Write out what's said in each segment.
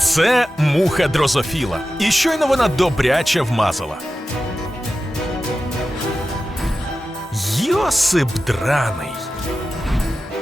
Це муха дрозофіла. І щойно вона добряче вмазала. Йосип драний.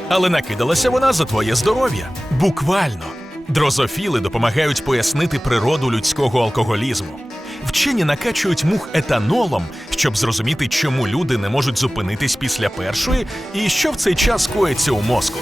Але накидалася вона за твоє здоров'я. Буквально. Дрозофіли допомагають пояснити природу людського алкоголізму. Вчені накачують мух етанолом, щоб зрозуміти, чому люди не можуть зупинитись після першої і що в цей час коїться у мозку.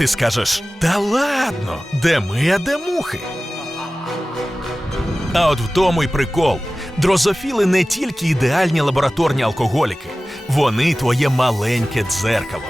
Ти скажеш: та ладно, де ми, а де мухи? А от в тому й прикол. Дрозофіли не тільки ідеальні лабораторні алкоголіки, вони твоє маленьке дзеркало.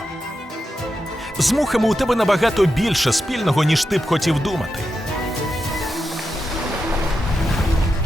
З мухами у тебе набагато більше спільного, ніж ти б хотів думати.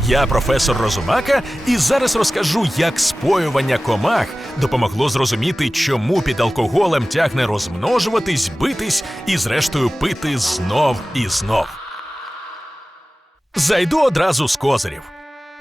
Я професор Розумака, і зараз розкажу, як споювання комах допомогло зрозуміти, чому під алкоголем тягне розмножуватись, битись і, зрештою, пити знов і знов. Зайду одразу з козирів.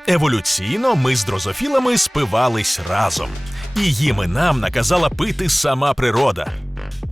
Еволюційно ми з дрозофілами спивались разом, і і нам наказала пити сама природа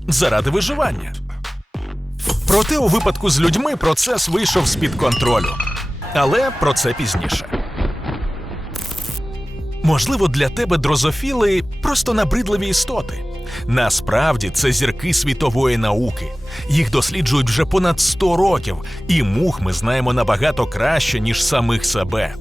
заради виживання. Проте у випадку з людьми процес вийшов з-під контролю. Але про це пізніше. Можливо, для тебе дрозофіли просто набридливі істоти. Насправді це зірки світової науки. Їх досліджують вже понад 100 років, і мух ми знаємо набагато краще, ніж самих себе.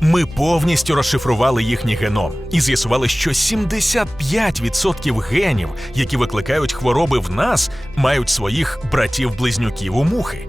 Ми повністю розшифрували їхній геном і з'ясували, що 75% генів, які викликають хвороби в нас, мають своїх братів-близнюків у мухи.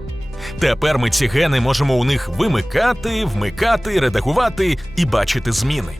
Тепер ми ці гени можемо у них вимикати, вмикати, редагувати і бачити зміни.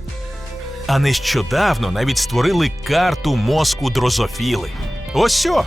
А нещодавно навіть створили карту мозку дрозофіли. Ось сьо!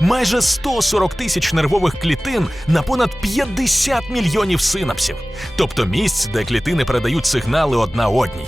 Майже 140 тисяч нервових клітин на понад 50 мільйонів синапсів, тобто місць, де клітини передають сигнали одна одній.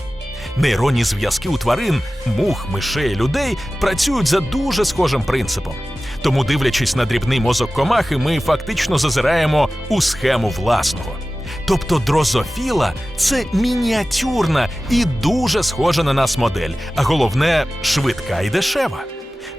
Нейронні зв'язки у тварин, мух, мишей, людей працюють за дуже схожим принципом. Тому, дивлячись на дрібний мозок комахи, ми фактично зазираємо у схему власного. Тобто дрозофіла це мініатюрна і дуже схожа на нас модель, а головне швидка і дешева.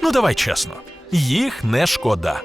Ну давай чесно, їх не шкода.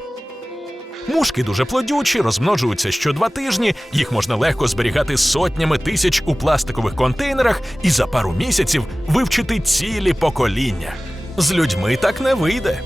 Мушки дуже плодючі, розмножуються що два тижні, їх можна легко зберігати сотнями тисяч у пластикових контейнерах і за пару місяців вивчити цілі покоління. З людьми так не вийде.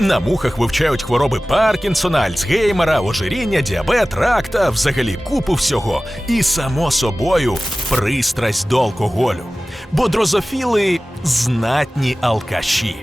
На мухах вивчають хвороби Паркінсона, Альцгеймера, ожиріння, діабет, рак та взагалі купу всього. І само собою пристрасть до алкоголю. Бо дрозофіли знатні алкаші.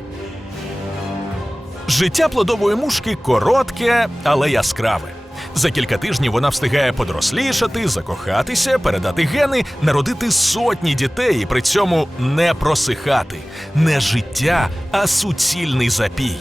Життя плодової мушки коротке, але яскраве. За кілька тижнів вона встигає подрослішати, закохатися, передати гени, народити сотні дітей і при цьому не просихати. Не життя, а суцільний запій.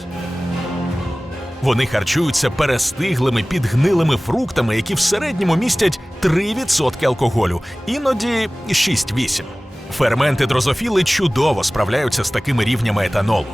Вони харчуються перестиглими підгнилими фруктами, які в середньому містять 3% алкоголю, іноді 6-8. Ферменти дрозофіли чудово справляються з такими рівнями етанолу.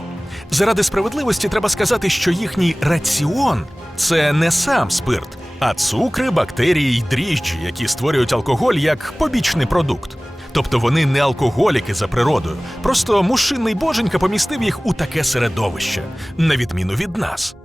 Заради справедливості треба сказати, що їхній раціон це не сам спирт, а цукри, бактерії й дріжджі, які створюють алкоголь як побічний продукт. Тобто вони не алкоголіки за природою, просто мушинний боженька помістив їх у таке середовище, на відміну від нас.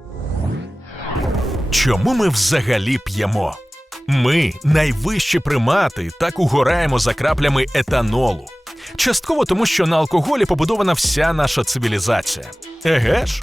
Чому ми взагалі п'ємо? Ми, найвищі примати, так угораємо за краплями етанолу. Частково тому, що на алкоголі побудована вся наша цивілізація. Еге ж?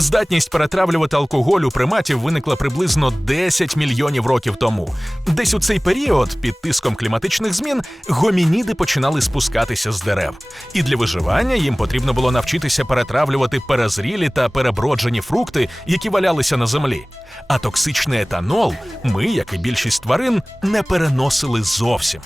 Здатність перетравлювати алкоголь у приматів виникла приблизно 10 мільйонів років тому. Десь у цей період, під тиском кліматичних змін, гомініди починали спускатися з дерев. І для виживання їм потрібно було навчитися перетравлювати перезрілі та переброджені фрукти, які валялися на землі. А токсичний етанол ми, як і більшість тварин, не переносили зовсім.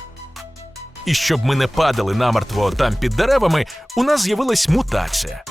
І щоб ми не падали намертво там під деревами, у нас з'явилась мутація.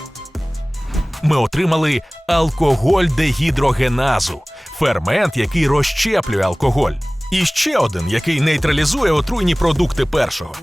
Ми отримали алкоголь дегідрогеназу, фермент, який розщеплює алкоголь. І ще один, який нейтралізує отруйні продукти першого.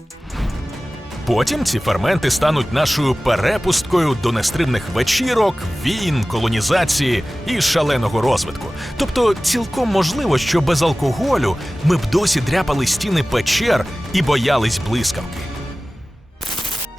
Потім ці ферменти стануть нашою перепусткою до нестримних вечірок, війн, колонізації і шаленого розвитку. Тобто, цілком можливо, що без алкоголю ми б досі дряпали стіни печер і боялись блискавки.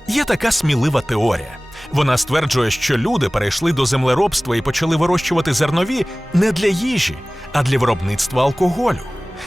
Є така смілива теорія. Вона стверджує, що люди перейшли до землеробства і почали вирощувати зернові не для їжі, а для виробництва алкоголю.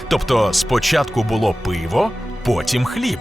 Тобто спочатку було пиво, потім хліб.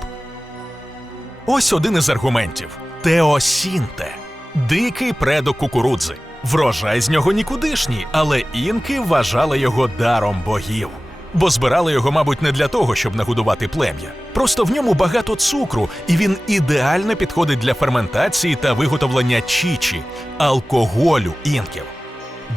Ось один із аргументів: Теосінте дикий предок кукурудзи. Врожай з нього нікудишній, але інки вважали його даром богів. Бо збирали його, мабуть, не для того, щоб нагодувати плем'я. Просто в ньому багато цукру, і він ідеально підходить для ферментації та виготовлення чічі алкоголю інків.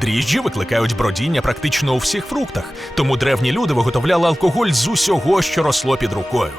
Дріжджі викликають бродіння практично у всіх фруктах, тому древні люди виготовляли алкоголь з усього, що росло під рукою.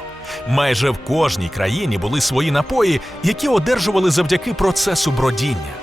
Майже в кожній країні були свої напої, які одержували завдяки процесу бродіння.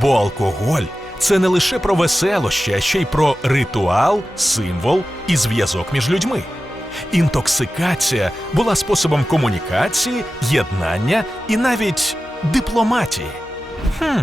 Бо алкоголь це не лише про веселощі, а ще й про ритуал, символ і зв'язок між людьми. Інтоксикація була способом комунікації, єднання і навіть дипломатії. Хм,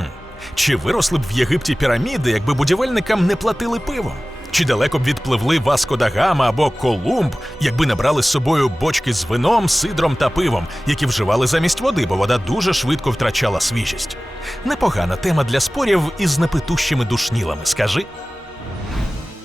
чи виросли б в Єгипті піраміди, якби будівельникам не платили пивом? Чи далеко б відпливли Васко да Гама або Колумб, якби не брали з собою бочки з вином, сидром та пивом, які вживали замість води, бо вода дуже швидко втрачала свіжість? Непогана тема для спорів із непитущими душнілами, скажи.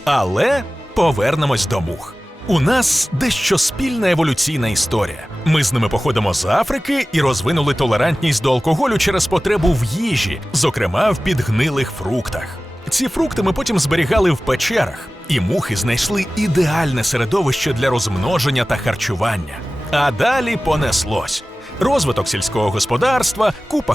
Але повернемось до мух. У нас дещо спільна еволюційна історія. Ми з ними походимо з Африки і розвинули толерантність до алкоголю через потребу в їжі, зокрема в підгнилих фруктах. Ці фрукти ми потім зберігали в печерах, і мухи знайшли ідеальне середовище для розмноження та харчування. А далі понеслось. Розвиток сільського господарства, купа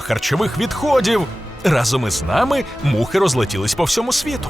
харчових відходів. Разом із нами мухи розлетілись по всьому світу.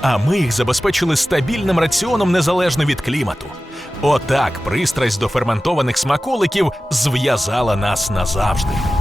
А ми їх забезпечили стабільним раціоном незалежно від клімату. Отак пристрасть до ферментованих смаколиків зв'язала нас назавжди.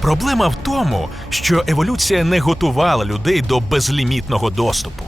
Проблема в тому, що еволюція не готувала людей до безлімітного доступу.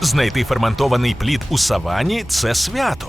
Знайти ферментований плід у савані це свято.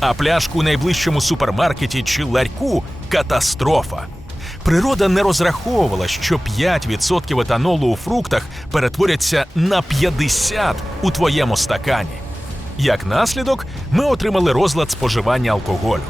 А пляшку у найближчому супермаркеті чи ларьку катастрофа. Природа не розраховувала, що 5% етанолу у фруктах перетворяться на 50 у твоєму стакані. Як наслідок, ми отримали розлад споживання алкоголю.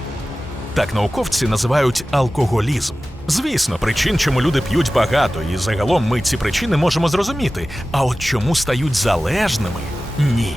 Так науковці називають алкоголізм. Звісно, причин, чому люди п'ють багато, і загалом ми ці причини можемо зрозуміти. А от чому стають залежними? Ні.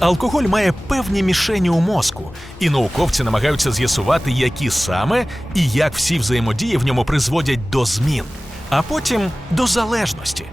Алкоголь має певні мішені у мозку, і науковці намагаються з'ясувати, які саме і як всі взаємодії в ньому призводять до змін, а потім до залежності.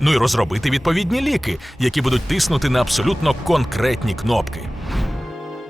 Ну і розробити відповідні ліки, які будуть тиснути на абсолютно конкретні кнопки.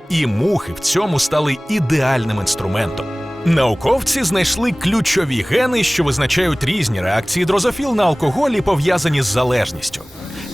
І мухи в цьому стали ідеальним інструментом. Науковці знайшли ключові гени, що визначають різні реакції дрозофіл на алкоголі, пов'язані з залежністю.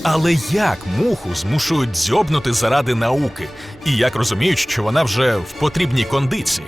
Але як муху змушують дзьобнути заради науки, і як розуміють, що вона вже в потрібній кондиції?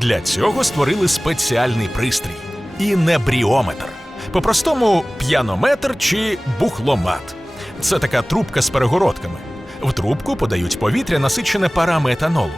Для цього створили спеціальний пристрій інебріометр. По-простому п'янометр чи бухломат. Це така трубка з перегородками. В трубку подають повітря, насичене парами етанолу.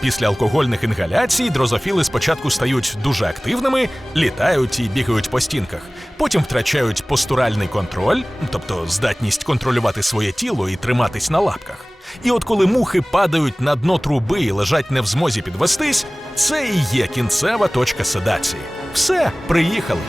Після алкогольних інгаляцій дрозофіли спочатку стають дуже активними, літають і бігають по стінках, потім втрачають постуральний контроль, тобто здатність контролювати своє тіло і триматись на лапках. І от коли мухи падають на дно труби і лежать не в змозі підвестись, це і є кінцева точка седації. Все, приїхали.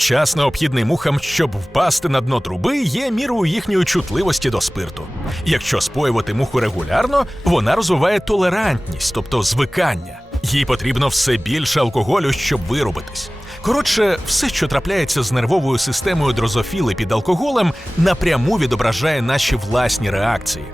Час необхідний мухам, щоб впасти на дно труби, є мірою їхньої чутливості до спирту. Якщо споювати муху регулярно, вона розвиває толерантність, тобто звикання. Їй потрібно все більше алкоголю, щоб виробитись. Коротше, все, що трапляється з нервовою системою дрозофіли під алкоголем, напряму відображає наші власні реакції.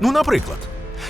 Ну, наприклад,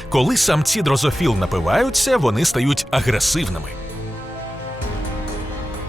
коли самці дрозофіл напиваються, вони стають агресивними.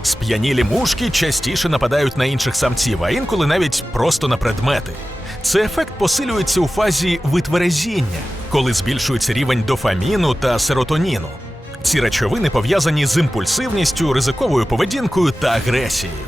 Сп'янілі мушки частіше нападають на інших самців, а інколи навіть просто на предмети. Цей ефект посилюється у фазі витверезіння, коли збільшується рівень дофаміну та серотоніну. Ці речовини пов'язані з імпульсивністю, ризиковою поведінкою та агресією.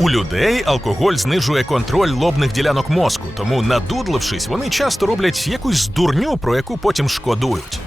У людей алкоголь знижує контроль лобних ділянок мозку, тому, надудлившись, вони часто роблять якусь дурню, про яку потім шкодують.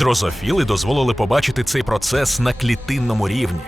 Дрозофіли дозволили побачити цей процес на клітинному рівні.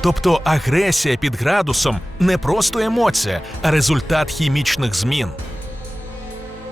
Тобто агресія під градусом не просто емоція, а результат хімічних змін.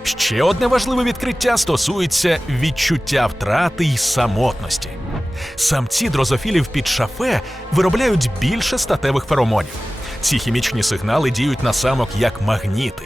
Ще одне важливе відкриття стосується відчуття втрати й самотності. Самці дрозофілів під шафе виробляють більше статевих феромонів. Ці хімічні сигнали діють на самок як магніти.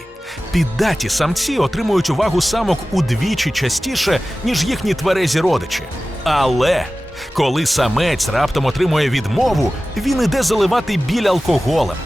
Піддаті самці отримують увагу самок удвічі частіше, ніж їхні тверезі родичі. Але коли самець раптом отримує відмову, він іде заливати біль алкоголем.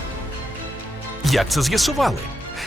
Як це з'ясували?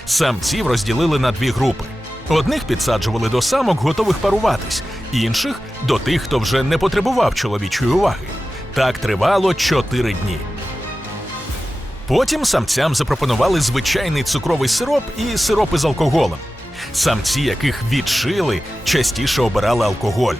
Самців розділили на дві групи. Одних підсаджували до самок, готових паруватись, інших до тих, хто вже не потребував чоловічої уваги. Так тривало чотири дні. Потім самцям запропонували звичайний цукровий сироп і сироп із алкоголем. Самці, яких відшили, частіше обирали алкоголь.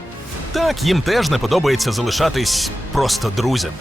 Так їм теж не подобається залишатись просто друзями.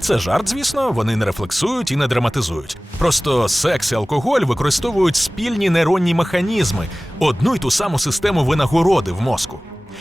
Це жарт, звісно, вони не рефлексують і не драматизують. Просто секс і алкоголь використовують спільні нейронні механізми, одну й ту саму систему винагороди в мозку.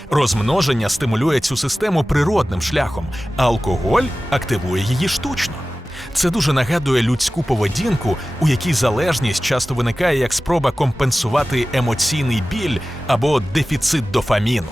Розмноження стимулює цю систему природним шляхом, а алкоголь активує її штучно. Це дуже нагадує людську поведінку, у якій залежність часто виникає як спроба компенсувати емоційний біль або дефіцит дофаміну.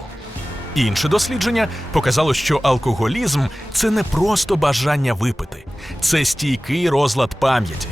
Інше дослідження показало, що алкоголізм це не просто бажання випити, це стійкий розлад пам'яті.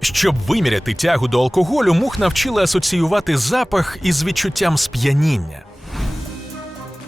Щоб виміряти тягу до алкоголю, мух навчили асоціювати запах із відчуттям сп'яніння.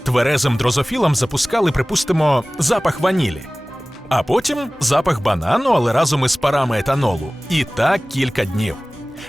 Тверезим дрозофілам запускали, припустимо, запах ванілі, а потім запах банану, але разом із парами етанолу. І так кілька днів.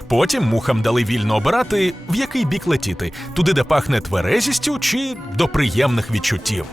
Потім мухам дали вільно обирати, в який бік летіти, туди, де пахне тверезістю чи до приємних відчуттів.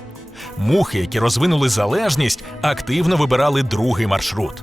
Мухи, які розвинули залежність, активно вибирали другий маршрут.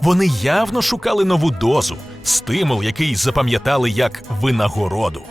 Вони явно шукали нову дозу, стимул, який запам'ятали як винагороду.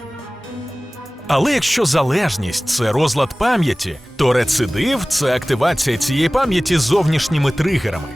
Але якщо залежність це розлад пам'яті, то рецидив це активація цієї пам'яті зовнішніми тригерами.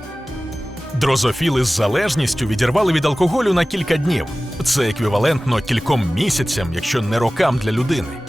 Дрозофіли з залежністю відірвали від алкоголю на кілька днів. Це еквівалентно кільком місяцям, якщо не рокам для людини.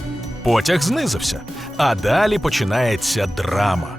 Потяг знизився, а далі починається драма.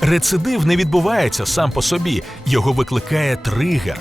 Рецидив не відбувається сам по собі, його викликає тригер.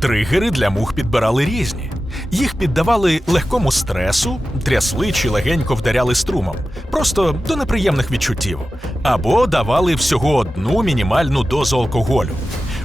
Тригери для мух підбирали різні. Їх піддавали легкому стресу, трясли чи легенько вдаряли струмом, просто до неприємних відчуттів, або давали всього одну мінімальну дозу алкоголю.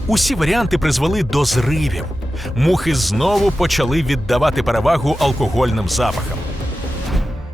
Усі варіанти призвели до зривів. Мухи знову почали віддавати перевагу алкогольним запахам.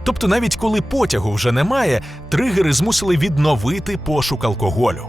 Тобто, навіть коли потягу вже немає, тригери змусили відновити пошук алкоголю.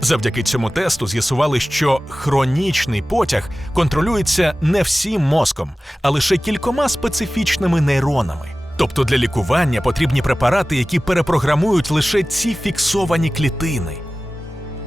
Завдяки цьому тесту з'ясували, що хронічний потяг контролюється не всім мозком, а лише кількома специфічними нейронами. Тобто для лікування потрібні препарати, які перепрограмують лише ці фіксовані клітини.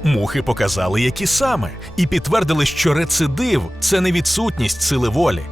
Мухи показали, які саме, і підтвердили, що рецидив це не відсутність сили волі.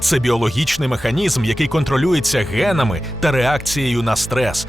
Це біологічний механізм, який контролюється генами та реакцією на стрес.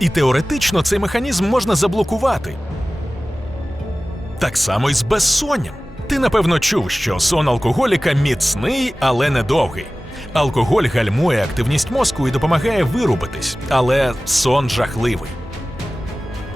І теоретично цей механізм можна заблокувати. Так само і з безсонням. Ти напевно чув, що сон алкоголіка міцний, але недовгий. Алкоголь гальмує активність мозку і допомагає вирубитись, але сон жахливий.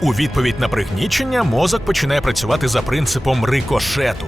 У відповідь на пригнічення мозок починає працювати за принципом рикошету.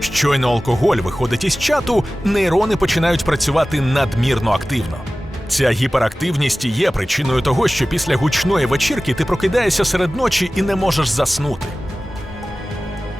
Щойно алкоголь виходить із чату, нейрони починають працювати надмірно активно. Ця гіперактивність і є причиною того, що після гучної вечірки ти прокидаєшся серед ночі і не можеш заснути.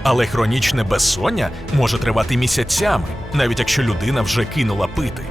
Але хронічне безсоння може тривати місяцями, навіть якщо людина вже кинула пити.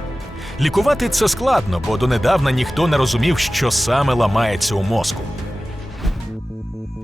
Лікувати це складно, бо донедавна ніхто не розумів, що саме ламається у мозку.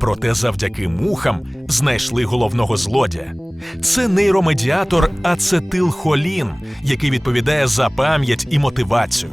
Проте завдяки мухам знайшли головного злодія. Це нейромедіатор ацетилхолін, який відповідає за пам'ять і мотивацію.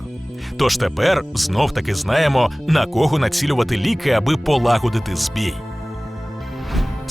Тож тепер знов таки знаємо, на кого націлювати ліки, аби полагодити збій.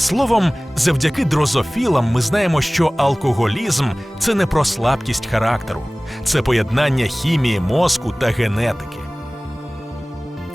Словом, завдяки дрозофілам ми знаємо, що алкоголізм це не про слабкість характеру, це поєднання хімії мозку та генетики.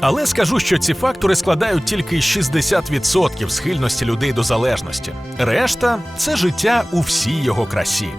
Але скажу, що ці фактори складають тільки 60% схильності людей до залежності. Решта це життя у всій його красі.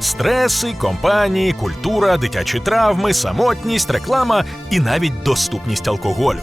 Стреси, компанії, культура, дитячі травми, самотність, реклама і навіть доступність алкоголю.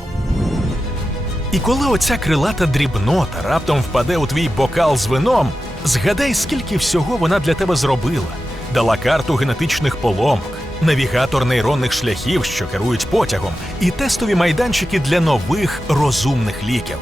І коли оця крилата дрібнота раптом впаде у твій бокал з вином, згадай, скільки всього вона для тебе зробила, дала карту генетичних поломок, навігатор нейронних шляхів, що керують потягом, і тестові майданчики для нових розумних ліків.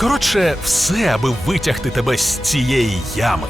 Коротше, все, аби витягти тебе з цієї ями.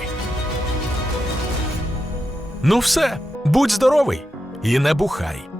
Ну все, будь здоровий і не бухай.